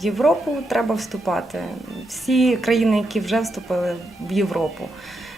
В Європу треба вступати. Всі країни, які вже вступили в Європу,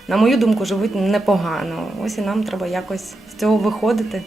на мою думку, живуть непогано. Ось і нам треба якось з цього виходити.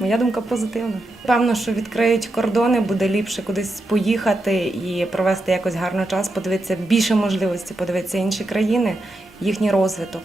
Моя думка позитивна. Певно, що відкриють кордони, буде ліпше кудись поїхати і провести якось гарно час, подивитися більше можливостей, подивитися інші країни, їхній розвиток.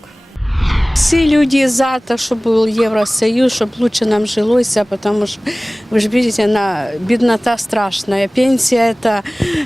Всі люди за те, щоб був Євросоюз, щоб лучше нам жилося, тому що ви ж бачите, на біднота страшна. Пенсія це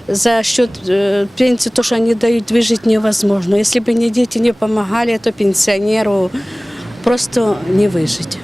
за счет э, пенсии, то, що вони дають, вижити невозможно. Якщо б не діти не допомагали, то пенсіонеру просто не вижити.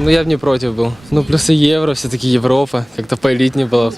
Ну, я бы не против был. Ну, плюсы евро, все-таки Европа. Как-то поэлитнее было.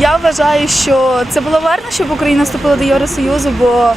Я вважаю, що це було варто, щоб Україна вступила до Євросоюзу, бо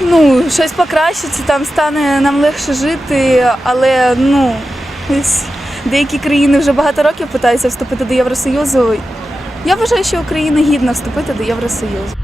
ну, щось покращиться, там стане нам легше жити, але ну, ось деякі країни вже багато років питаються вступити до Євросоюзу. Я вважаю, що Україна гідна вступити до Євросоюзу.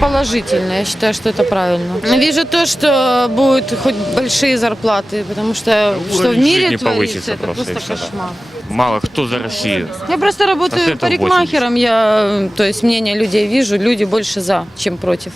Положительно, я считаю, что это правильно. Вижу то, что будут хоть большие зарплаты, потому что что в Уровень мире жизни творится, повысится это просто, просто, и всё, да. кошмар. Мало кто за Россию. Я просто работаю Процентов парикмахером, я, то есть мнение людей вижу, люди больше за, чем против.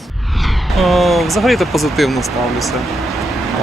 Е, Взагалі-то позитивно ставлюся.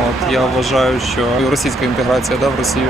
От, я вважаю, що російська інтеграція да, в Росію.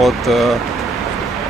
От, е,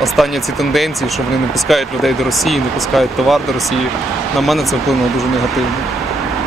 останні ці тенденції, що вони не пускають людей до Росії, не пускають товар до Росії, на мене це вплинуло дуже негативно.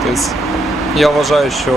Тобто, я вважаю, що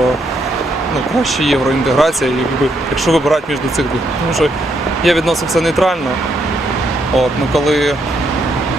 ну, краще євроінтеграція, якби, якщо вибирати між цих двох. Тому що я відносився нейтрально. От, ну, коли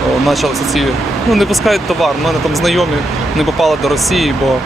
о, почалися ці, ну не пускають товар. У мене там знайомі не попали до Росії, бо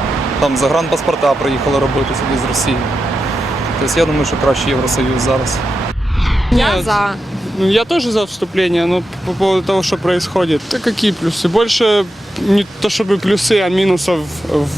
там загранпаспорта приїхали робити сюди з Росії. Тобто я думаю, що краще Євросоюз зараз. Я за. Ну, я тоже за вступление, но по поводу того, что происходит. Да какие плюсы? Больше не то чтобы плюсы, а минусов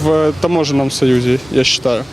в таможенном союзе, я считаю.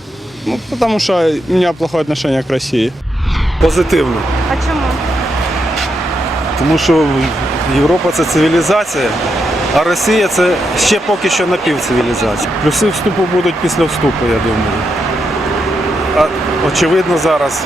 Ну, потому что у меня плохое отношение к России. Позитивно. А чому? Тому що Європа це цивілізація, а Росія це ще поки що напівцивілізація. Плюси вступу будуть після вступу, я думаю. А очевидно зараз.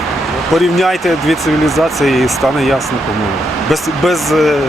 Порівняйте дві цивілізації і стане ясно, по-моєму. Без, без, е,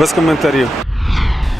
без коментарів.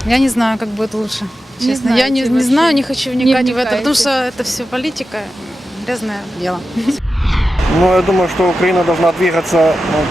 Я не знаю, как будет лучше. Не Честно, я не, не знаю, не хочу вникать в это, потому что это все политика, грязное дело. Ну, я думаю, что Украина должна двигаться ну,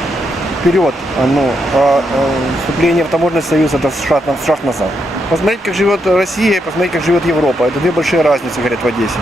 вперед. а, Ну, а, а вступление в таможенный союз это шаг, на- шаг назад. Посмотреть, как живет Россия, и посмотреть, как живет Европа. Это две большие разницы, говорят в Одессе.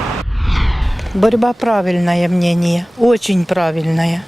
Борьба правильное мнение, очень правильное.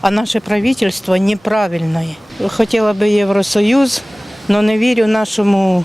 А наше правительство неправильное. Хотела бы Евросоюз, но не верю нашему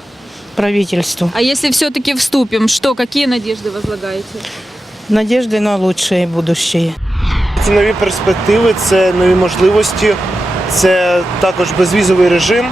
правительству. А если все-таки вступим, что, какие надежды возлагаете? Надежды на лучшее будущее. Це нові перспективи, це нові можливості, це також безвізовий режим,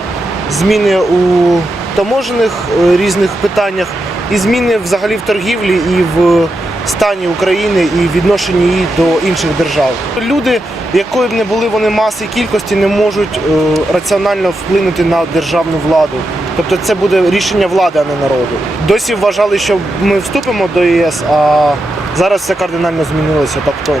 зміни у таможених е, різних питаннях і зміни взагалі в торгівлі і в стані України і відношенні її до інших держав. Люди, якої б не були вони маси і кількості, не можуть е, раціонально вплинути на державну владу. Тобто це буде рішення влади, а не народу. Досі вважали, що ми вступимо до ЄС, а зараз це кардинально змінилося. Тобто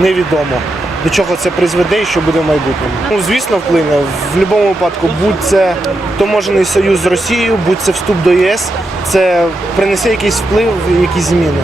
невідомо до чого це призведе і що буде в майбутньому. Ну, звісно, вплине. В будь-якому випадку, будь це таможений союз з Росією, будь це вступ до ЄС, це принесе якийсь вплив, якісь зміни.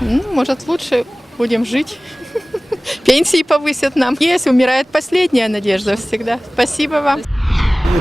Ну, может, лучше будем жить. Пенсии повысят нам. Есть, умирает последняя надежда всегда. Спасибо вам.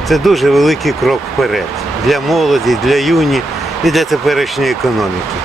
Це дуже великий крок вперед для молоді, для юні і для теперішньої економіки.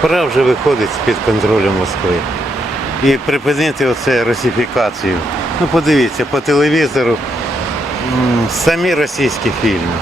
Пора вже виходить з-під контролю Москви і припинити оце росифікацію. Ну подивіться, по телевізору самі російські фільми.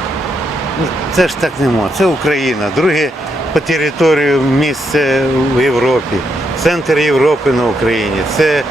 Ну, Це ж так нема. Це Україна. Друге по територію місце в Європі, центр Європи на Україні. Це,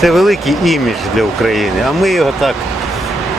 це великий імідж для України. А ми його так.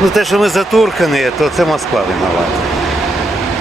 Ну те, що ми затуркані, то це Москва винувата.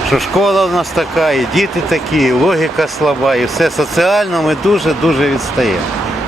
Що школа в нас така, і діти такі, і логіка слаба, і все соціально ми дуже-дуже відстаємо.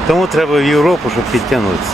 Тому треба в Європу, щоб підтягнутися.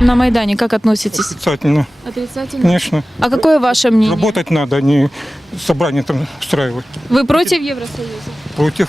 На Майдане как относитесь? Отрицательно, Отрицательно. конечно. А какое ваше мнение? Работать надо, а не собрание там устраивать. Вы против Евросоюза? Против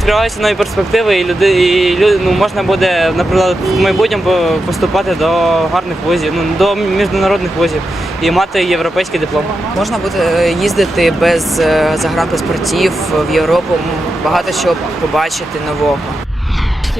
Відкриваються нові перспективи, і люди, і люди, ну, можна буде, наприклад, в майбутньому по- поступати до гарних вузів, ну, до міжнародних вузів і мати європейський диплом. Можна буде їздити без е, загранпаспортів в Європу, м, багато що побачити нового.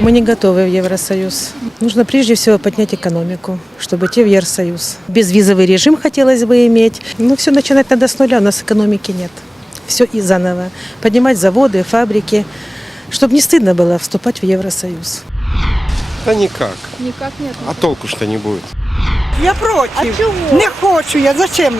Мы не готовы в Евросоюз. Нужно прежде всего поднять экономику, чтобы идти в Евросоюз. Безвизовый режим хотелось бы иметь. Но все начинать надо с нуля, у нас экономики нет. Все и заново. Поднимать заводы, фабрики, чтобы не стыдно было вступать в Евросоюз. Та ніяк. Никак нет. А толку ж то не буде. Я проти. Не хочу я. Зачем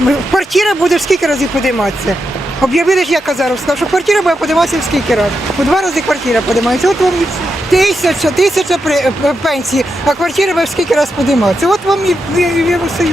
мені? Квартира буде в скільки разів подиматися. Об'явили ж я казаров, сказав, що квартира буде подиматися в скільки разів. У два рази квартира подимається. От вам і все. тисяча, тисяча при- е, пенсії, а квартира буде в скільки разів подиматися. От вам і в- і в Євросоюз.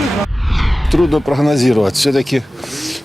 Трудно прогнозировать. Все-таки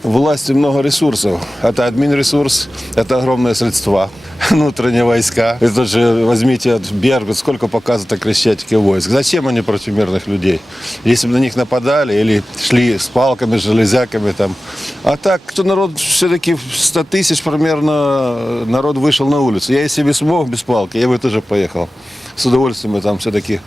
власти много ресурсов. Это админресурс, это огромные средства, внутренние войска. Это же возьмите от Беркут, сколько показано крещатики войск. Зачем они против мирных людей? Если бы на них нападали или шли с палками, с железяками там. А так, кто народ, все-таки 100 тысяч примерно народ вышел на улицу. Я если бы смог без палки, я бы тоже поехал. С удовольствием бы там все-таки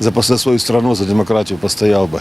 за свою страну, за демократию постоял бы.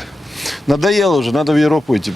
Надоело уже, надо в Европу идти.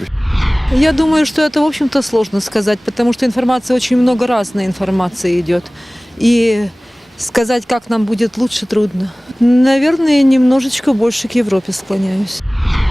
Я думаю, что это, в общем-то, сложно сказать, потому что информация, очень много разной информации идет. И сказать, как нам будет лучше, трудно. Наверное, немножечко больше к Европе склоняюсь.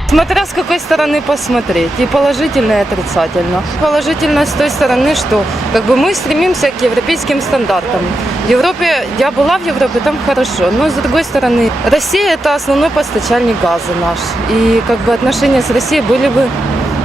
Смотря с какой стороны посмотреть, и положительно, и отрицательно. Положительно с той стороны, что как бы мы стремимся к европейским стандартам. В Европе, я была в Европе, там хорошо, но с другой стороны, Россия это основной поставщик газа наш. И как бы отношения с Россией были бы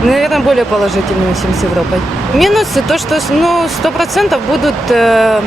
наверное, более положительными, чем с Европой. Минусы то, что ну, 100% будут э,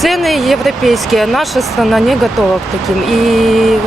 цены европейские. Наша страна не готова к таким. И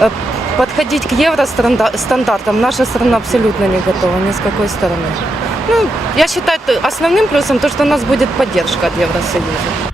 э, подходить к евростандартам наша страна абсолютно не готова ни с какой стороны. Ну, я считаю, т- основным плюсом то, что у нас будет поддержка от Евросоюза.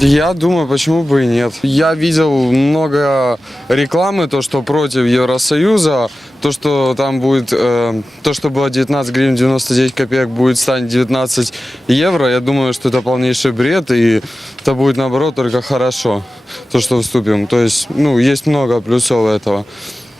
Я думаю, почему бы и нет. Я видел много рекламы, то, что против Евросоюза, то, что там будет, э, то, что было 19 гривен 99 копеек, будет стать 19 евро. Я думаю, что это полнейший бред, и это будет, наоборот, только хорошо, то, что вступим. То есть, ну, есть много плюсов этого.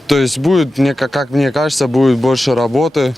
То есть будет, мне, как как мне кажется, будет больше работы,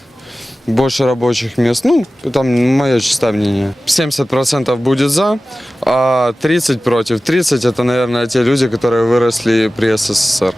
больше рабочих мест. Ну, там мое чистое мнение. 70% будет за, а 30 против. 30 это, наверное, те люди, которые выросли при СССР.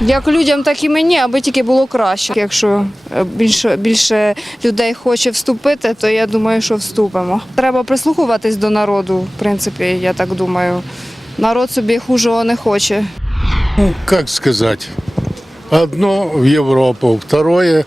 Як людям, так і мені, аби тільки було краще. Якщо е, більше, більше людей хоче вступити, то я думаю, що вступимо. Треба прислухуватись до народу, в принципі, я так думаю. Народ собі хужого не хоче. Ну, как сказать? Одно в Европу, второе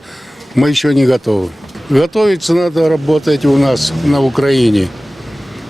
мы еще не готовы. Готовиться надо работать у нас на Украине.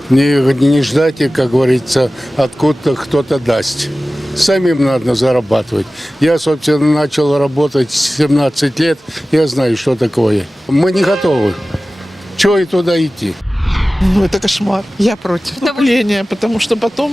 Не, не ждать, как говорится, откуда кто-то даст. Самим надо зарабатывать. Я, собственно, начал работать с 17 лет. Я знаю, что такое. Мы не готовы. Чего и туда идти? Ну, это кошмар. Я против вступления, потому что потом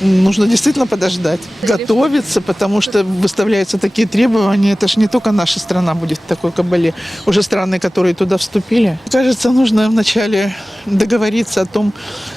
нужно действительно подождать. Готовиться, потому что выставляются такие требования. Это же не только наша страна будет в такой кабале. Уже страны, которые туда вступили. Кажется, нужно вначале договориться о том,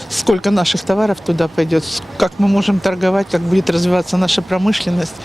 сколько наших товаров туда пойдет, как мы можем торговать, как будет развиваться наша промышленность.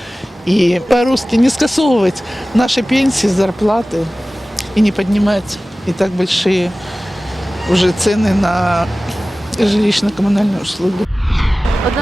И по-русски не скасовывать наши пенсии, зарплаты и не поднимать и так большие уже цены на жилищно-коммунальные услуги.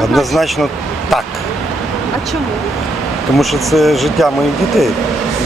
Однозначно так. А чому? Тому що це життя моїх дітей.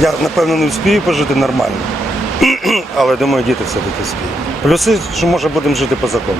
Я, напевно, не вспію пожити нормально. Але думаю, діти все-таки вспіють. Плюси, що може будемо жити по закону.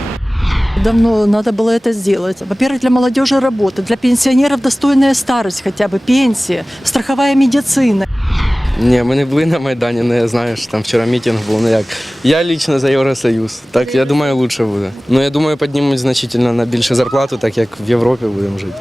Давно надо было это сделать. Во-первых, для молодежи работа, для пенсионеров достойная старость хотя бы, пенсия, страховая медицина. Ні, ми не були на Майдані, але я знаю, що там вчора мітинг був. Ну як. Я лично за Євросоюз. Так, я думаю, краще буде. Ну, я думаю, піднімуть значительно на більшу зарплату, так як в Європі будемо жити.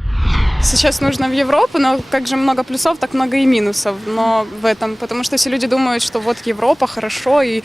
Сейчас нужно в Европу, но как же много плюсов, так много и минусов. Но в этом, потому что все люди думают, что вот Европа хорошо, и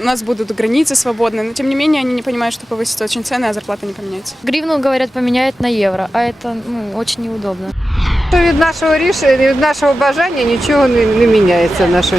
у нас будут границы свободные. Но тем не менее они не понимают, что повысятся очень цены, а зарплата не поменяется. Гривну, говорят, поменяют на евро, а это ну, очень неудобно. Від нашого рішення, від нашого бажання нічого не, не міняється в нашій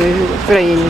країні.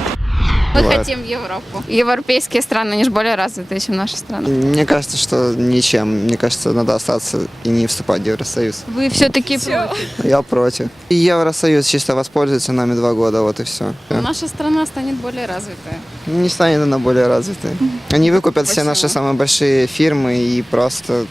Мы хотим в Европу. Европейские страны, они же более развитые, чем наши страны. Мне кажется, что ничем. Мне кажется, надо остаться и не вступать в Евросоюз. Вы все-таки против. Я против. И Евросоюз чисто воспользуется нами два года, вот и все. Наша страна станет более развитая. Не станет она более развитой. Они выкупят все Спасибо. наши самые большие фирмы и просто,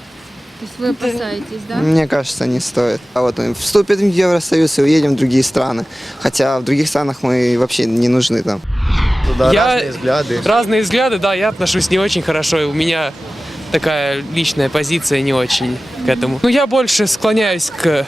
то есть вы опасаетесь, да? мне кажется, не стоит. А вот мы вступим в Евросоюз и уедем в другие страны. Хотя в других странах мы вообще не нужны там. Туда Я- разные взгляды. Разные взгляды, да, я отношусь не очень хорошо. и У меня такая личная позиция не очень к этому. Ну, я больше склоняюсь к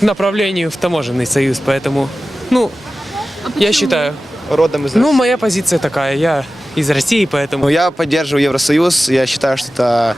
направлению в таможенный союз, поэтому, ну, я считаю, Родом из ну, моя позиция такая, я из России, поэтому... Ну, я поддерживаю Евросоюз. Я считаю, что это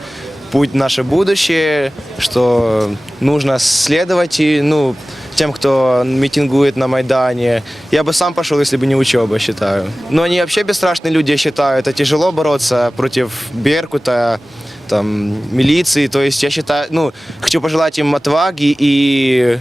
путь наше будущее, что нужно следовать и, ну, тем, кто митингует на Майдане. Я бы сам пошел, если бы не учеба, считаю. Но они вообще бесстрашные люди, я считаю. Это тяжело бороться против Беркута, там, милиции. То есть я считаю, ну, хочу пожелать им отваги и,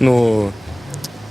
ну,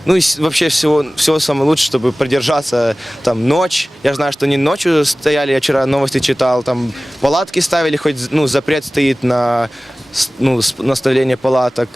ну и вообще всего, всего самое лучшее, чтобы продержаться там ночь. Я знаю, что они ночью стояли, я вчера новости читал, там палатки ставили, хоть ну, запрет стоит на ну, с- наставление палаток.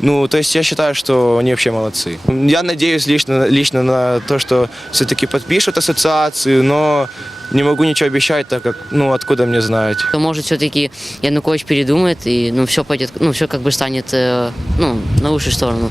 Ну, то есть я считаю, что они вообще молодцы. Я надеюсь лично, лично на то, что все-таки подпишут ассоциацию, но не могу ничего обещать, так как, ну, откуда мне знать. Может, все-таки Янукович передумает и ну все пойдет, ну все как бы станет э, ну на лучшую сторону.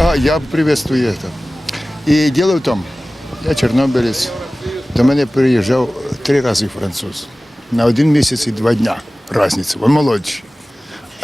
А, я приветствую это. І діло в тому, я чорнобилець, до мене приїжджав три рази француз. На один місяць і два дня різниця, бо молодші.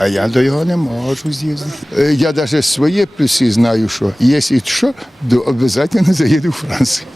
А я до його не можу з'їздити. Е, Я навіть свої плюси знаю, що якщо що, то обов'язково заїду в Францію.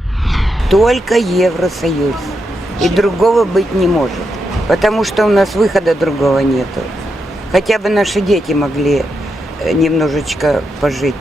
Только Евросоюз. И другого быть не может. Потому что у нас выхода другого нету. Хотя бы наши дети могли э, немножечко пожить.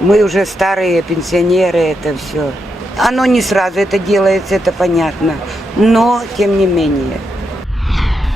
Мы уже старые пенсионеры, это все. Оно не сразу это делается, это понятно. Но, тем не менее.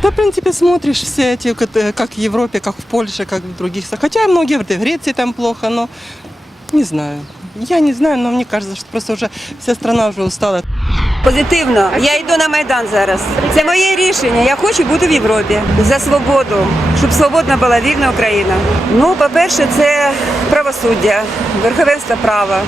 Да, в принципе, смотришь все эти, как э, как в Европе, как в Польше, как в других. Хотя многие в Греции там плохо, но не знаю. Я не знаю, но мне кажется, что просто уже вся страна уже устала. Позитивно. Я йду на Майдан зараз. Це моє рішення. Я хочу бути в Європі за свободу, щоб свободна була вільна Україна. Ну, по-перше, це правосуддя, верховенство права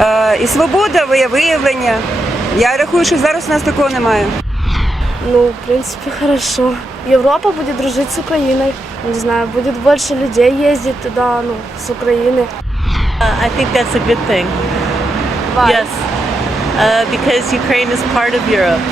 е, і свобода виявлення. Я рахую, що зараз у нас такого немає. Ну, в принципе, хорошо. Европа будет дружить с Украиной. Не знаю, будет больше людей ездить туда, ну, с Украины. I think that's a good thing. Why? Yes, uh, because Ukraine is part of Europe,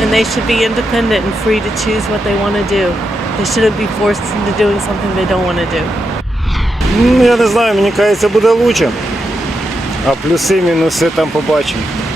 and they should be independent and free to choose what they want to do. They shouldn't be forced into doing something they don't want to do. Ну, я не знаю, мені кажеться, буде краще. А плюси, мінуси там побачимо.